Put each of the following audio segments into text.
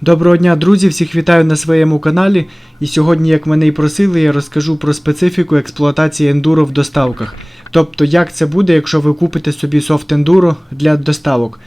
Доброго дня, друзі! Всіх вітаю на своєму каналі. І сьогодні, як мене і просили, я розкажу про специфіку експлуатації ендуро в доставках. Тобто, як це буде, якщо ви купите собі софт ендуро для доставок.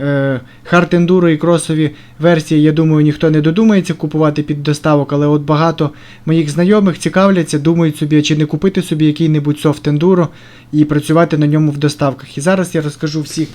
Е, Хард ендуро і кросові версії, я думаю, ніхто не додумається купувати під доставок, але от багато моїх знайомих цікавляться, думають собі, чи не купити собі який-небудь софт ендуро і працювати на ньому в доставках. І зараз я розкажу всі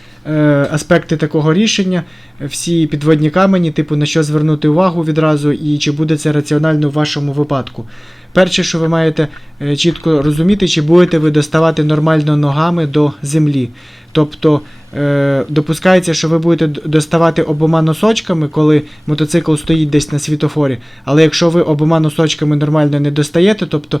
е, аспекти такого рішення, всі підводні камені, типу на що звернути увагу відразу, і чи буде це раціонально в вашому випадку. Перше, що ви маєте е, чітко розуміти, чи будете ви доставати нормально ногами до землі. Тобто е, допускається, що ви будете доставати обома носочками, коли мотоцикл стоїть десь на світофорі. Але якщо ви обома носочками нормально не достаєте, тобто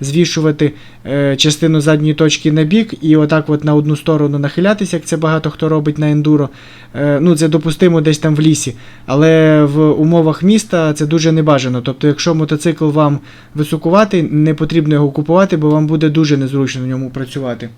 звішувати е, частину задньої точки на бік і отак от на одну сторону нахилятися, як це багато хто робить на ендуро, е, ну це допустимо десь там в лісі. Але в умовах міста це дуже небажано. Тобто, якщо мотоцикл вам високуватий, не потрібно його купувати, бо вам буде дуже незручно на ньому працювати.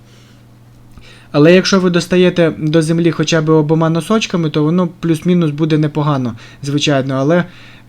Але якщо ви достаєте до землі хоча б обома носочками, то воно плюс-мінус буде непогано, звичайно, але,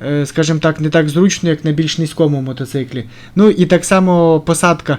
е, скажімо так, не так зручно, як на більш низькому мотоциклі. Ну і так само посадка.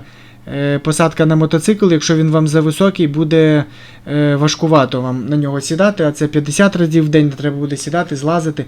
Е, Посадка на мотоцикл, якщо він вам зависокий, буде е, важкувато вам на нього сідати, а це 50 разів в день треба буде сідати, злазити.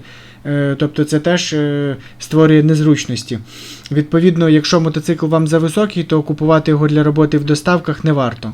Тобто це теж створює незручності. Відповідно, якщо мотоцикл вам зависокий, то купувати його для роботи в доставках не варто.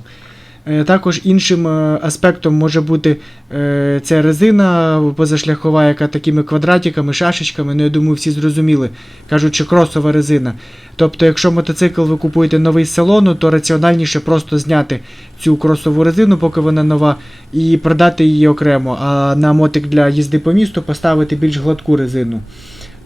Е, Також іншим е, аспектом може бути е, ця резина позашляхова, яка такими квадратиками, шашечками, ну я думаю, всі зрозуміли. Кажуть, що кросова резина. Тобто, якщо мотоцикл ви купуєте новий з салону, то раціональніше просто зняти цю кросову резину, поки вона нова, і продати її окремо, а на мотик для їзди по місту поставити більш гладку резину.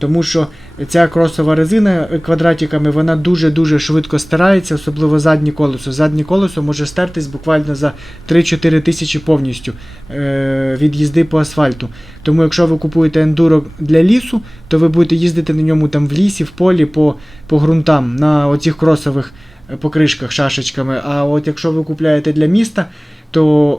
Тому що ця кросова резина квадратиками вона дуже-дуже швидко стирається, особливо заднє колесо. Заднє колесо може стертись буквально за 3-4 тисячі повністю е- від їзди по асфальту. Тому якщо ви купуєте ендуро для лісу, то ви будете їздити на ньому там в лісі, в полі, по, по ґрунтам, на оцих кросових е, покришках, шашечками. А от якщо ви купляєте для міста, то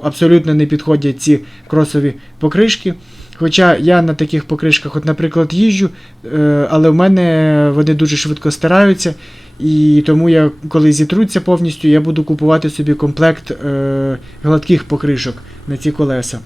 абсолютно не підходять ці кросові покришки. Хоча я на таких покришках, от, наприклад, їжджу, е, але в мене вони дуже швидко стараються, і тому я, коли зітруться повністю, я буду купувати собі комплект е, гладких покришок на ці колеса.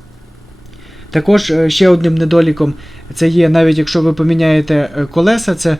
Також е, ще одним недоліком це є, навіть якщо ви поміняєте колеса, це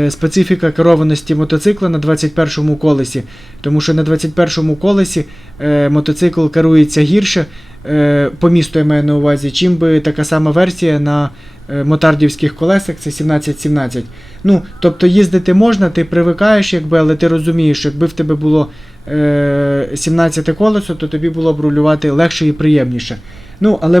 специфіка керованості мотоцикла на 21 колесі. Тому що на 21 колесі е, мотоцикл керується гірше, е, по місту я маю на увазі, чим би така сама версія на е, мотардівських колесах, це 17-17. Ну, тобто їздити можна, ти привикаєш, якби, але ти розумієш, що якби в тебе було е, 17 колесо, то тобі було б рулювати легше і приємніше. Ну, але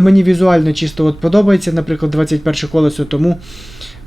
мені візуально чисто от подобається, наприклад, 21 колесо, тому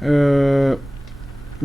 е,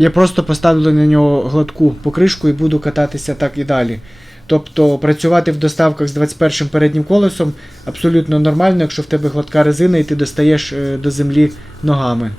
я просто поставлю на нього гладку покришку і буду кататися так і далі. Тобто працювати в доставках з 21 переднім колесом абсолютно нормально, якщо в тебе гладка резина і ти достаєш е, до землі ногами.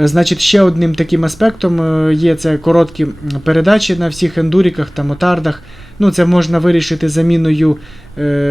Е, Значить, ще одним таким аспектом е, є це короткі передачі на всіх ендуріках та мотардах. Ну, це можна вирішити заміною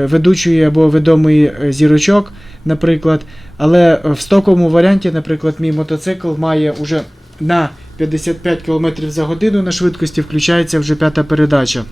ведучої або відомої зірочок, наприклад. Але в стоковому варіанті, наприклад, мій мотоцикл має уже на 55 км за годину на швидкості включається вже п'ята передача.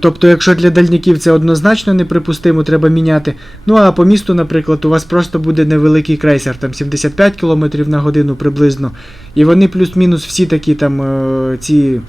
Тобто, якщо для дальняків це однозначно неприпустимо, треба міняти. Ну а по місту, наприклад, у вас просто буде невеликий крейсер, там 75 км на годину приблизно. І вони плюс-мінус всі такі там е, ці.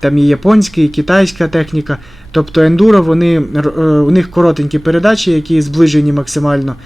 Там і японська, і китайська техніка. Тобто ендуро, вони, е, у них коротенькі передачі, які зближені максимально.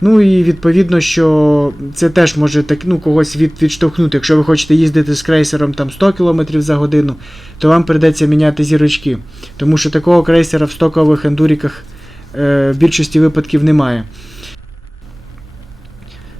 Ну і відповідно, що це теж може так, ну, когось від, відштовхнути. Якщо ви хочете їздити з крейсером там 100 км за годину, то вам прийдеться міняти зірочки. Тому що такого крейсера в стокових ендуріках е, в більшості випадків немає.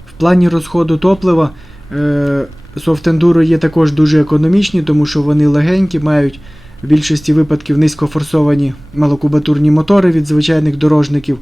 В плані розходу топлива е, софт-ендуро є також дуже економічні, тому що вони легенькі, мають в більшості випадків низькофорсовані малокубатурні мотори від звичайних дорожників.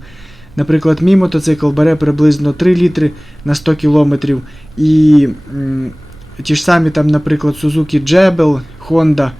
Наприклад, мій мотоцикл бере приблизно 3 літри на 100 кілометрів. І ті ж самі, там, наприклад, Suzuki Jebel, Honda,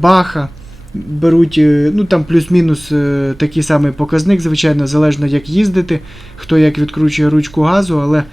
Baja беруть, е, ну там плюс-мінус е, такий самий показник, звичайно, залежно як їздити, хто як відкручує ручку газу, але е,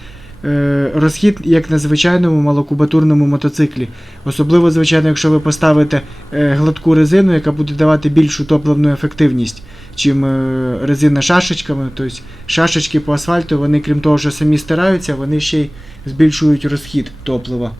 розхід як на звичайному малокубатурному мотоциклі. Особливо, звичайно, якщо ви поставите е, гладку резину, яка буде давати більшу топливну ефективність, чим е, резина шашечками. Тобто шашечки по асфальту, вони, крім того, що самі стираються, вони ще й збільшують розхід топлива.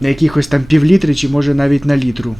На якихось там півлітри чи може навіть на літру.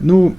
Ну,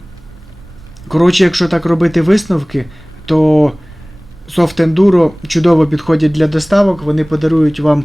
коротше, якщо так робити висновки, то Enduro чудово підходять для доставок, вони подарують вам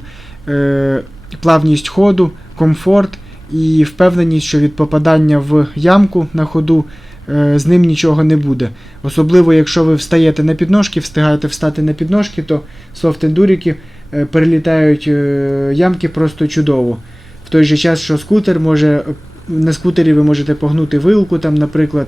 е, плавність ходу, комфорт і впевненість, що від попадання в ямку на ходу е, з ним нічого не буде. Особливо, якщо ви встаєте на підножки, встигаєте встати на підножки, то Endurики е, перелітають е, ямки просто чудово. В той же час, що скутер може. На скутері ви можете погнути вилку, там, наприклад,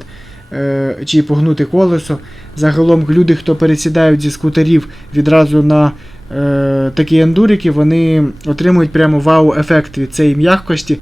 чи погнути колесо. Загалом люди, хто пересідають зі скутерів відразу на е, такі ендурики, вони отримують прямо вау-ефект від цієї м'якості.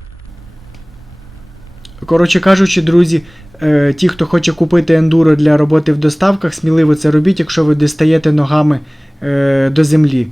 Коротше кажучи, друзі, е, ті, хто хоче купити ендуро для роботи в доставках, сміливо це робіть, якщо ви дістаєте ногами е, до землі.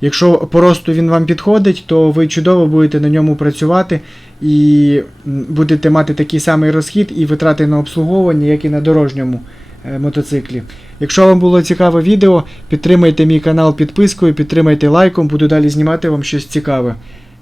Якщо по росту він вам підходить, то ви чудово будете на ньому працювати і будете мати такий самий розхід і витрати на обслуговування, як і на дорожньому е, мотоциклі. Якщо вам було цікаве відео, підтримайте мій канал підпискою, підтримайте лайком, буду далі знімати вам щось цікаве.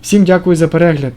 Всім дякую за перегляд.